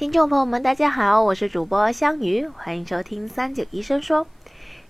听众朋友们，大家好，我是主播香鱼，欢迎收听三九医生说。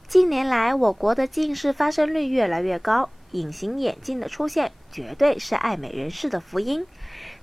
近年来，我国的近视发生率越来越高，隐形眼镜的出现绝对是爱美人士的福音。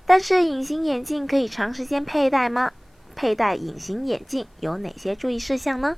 但是，隐形眼镜可以长时间佩戴吗？佩戴隐形眼镜有哪些注意事项呢？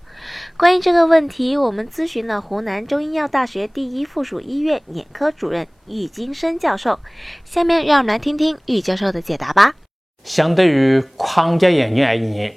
关于这个问题，我们咨询了湖南中医药大学第一附属医院眼科主任郁金生教授。下面让我们来听听郁教授的解答吧。相对于框架眼镜而言，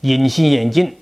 隐形眼镜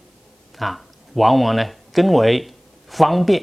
啊，往往呢更为方便、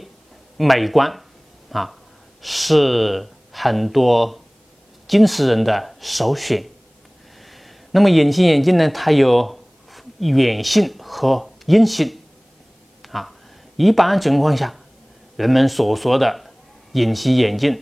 美观啊，是很多近视人的首选。那么隐形眼镜呢，它有远性和硬性啊。一般情况下，人们所说的隐形眼镜，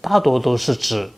大多都是指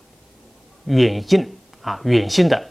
远镜啊，远性的。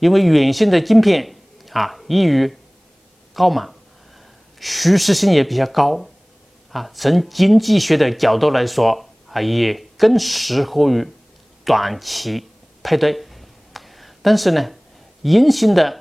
因为远性的镜片啊易于高满，舒适性也比较高啊。从经济学的角度来说啊，也更适合于短期配对。但是呢，硬性的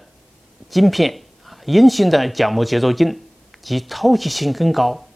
镜片啊，硬性的角膜接触镜其透气性更高，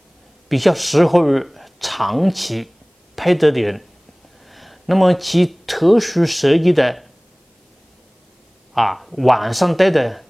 比较适合于长期配对的人。那么其特殊设计的。啊，晚上戴的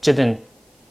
这种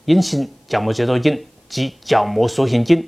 硬性角膜接触镜及角膜塑形镜，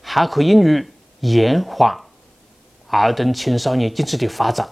还可以用于延缓儿童青少年近视的发展。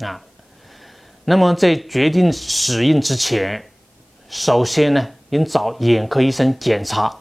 啊，那么在决定使用之前，首先呢，应找眼科医生检查，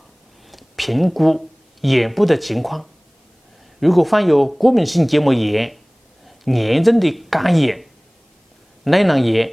评估眼部的情况。如果患有过敏性结膜炎、严重的干眼、内囊炎，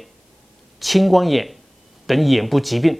青光眼等眼部疾病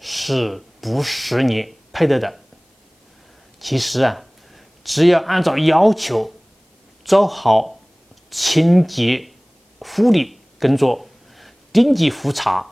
是不适宜佩戴的。其实啊，只要按照要求做好清洁护理工作，定期复查，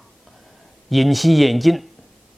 隐形眼镜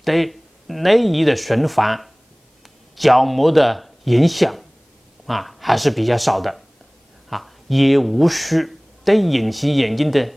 对内衣的循环、角膜的影响啊还是比较少的啊，也无需对隐形眼镜的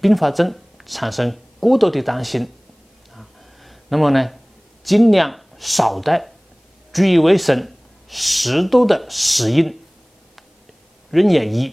并发症。产生过多的担心啊，那么呢，尽量少戴，注意卫生，适度的使用润眼液。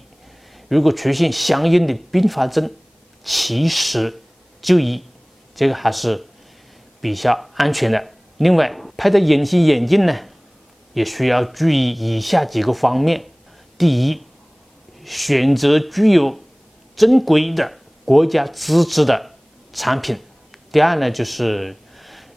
如果出现相应的并发症，及时就医，这个还是比较安全的。另外，佩戴隐形眼镜呢，也需要注意以下几个方面：第一，选择具有正规的。国家资质的产品。第二呢，就是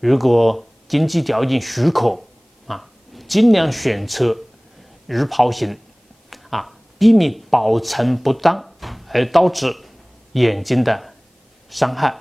如果经济条件许可啊，尽量选择日抛型啊，避免保存不当而导致眼睛的伤害。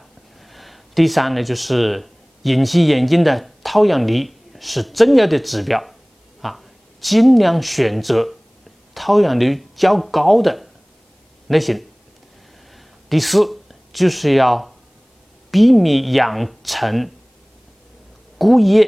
第三呢，就是隐形眼镜的透氧率是重要的指标啊，尽量选择透氧率较高的类型。第四，就是要避免养成故意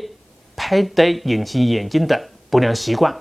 佩戴隐形眼镜的不良习惯。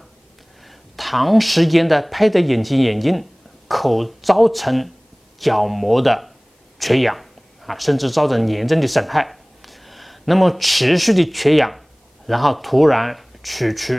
长时间的佩戴隐形眼镜可造成角膜的缺氧啊，甚至造成严重的损害。那么持续的缺氧，然后突然取出，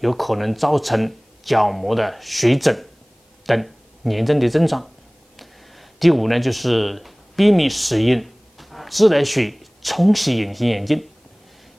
有可能造成角膜的水肿等严重的症状。第五呢，就是避免使用自来水冲洗隐形眼镜，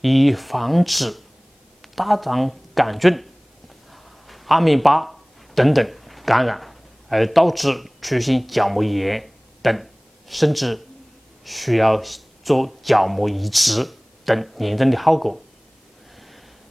以防止大肠杆菌、阿米巴等等感染，而导致出现角膜炎等，甚至需要做角膜移植等严重的后果。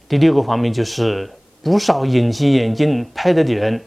第六个方面就是，不少隐形眼镜佩戴的人，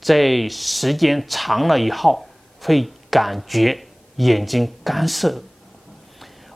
在时间长了以后。会感觉眼睛干涩，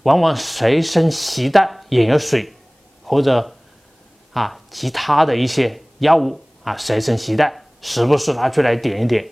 往往随身携带眼药水或者啊其他的一些药物啊随身携带，时不时拿出来点一点，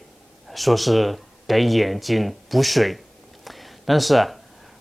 说是给眼睛补水。但是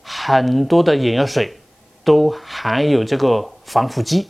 很多的眼药水都含有这个防腐剂，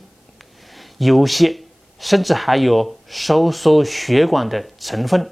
有些甚至还有收缩血管的成分。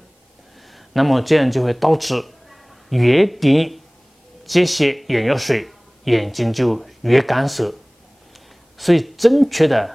那么这样就会导致越滴这些眼药水，眼睛就越干涩。所以，正确的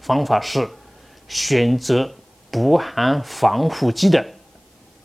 方法是选择不含防腐剂的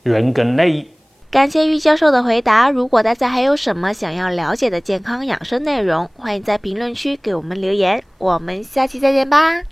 人工内衣。感谢玉教授的回答。如果大家还有什么想要了解的健康养生内容，欢迎在评论区给我们留言。我们下期再见吧。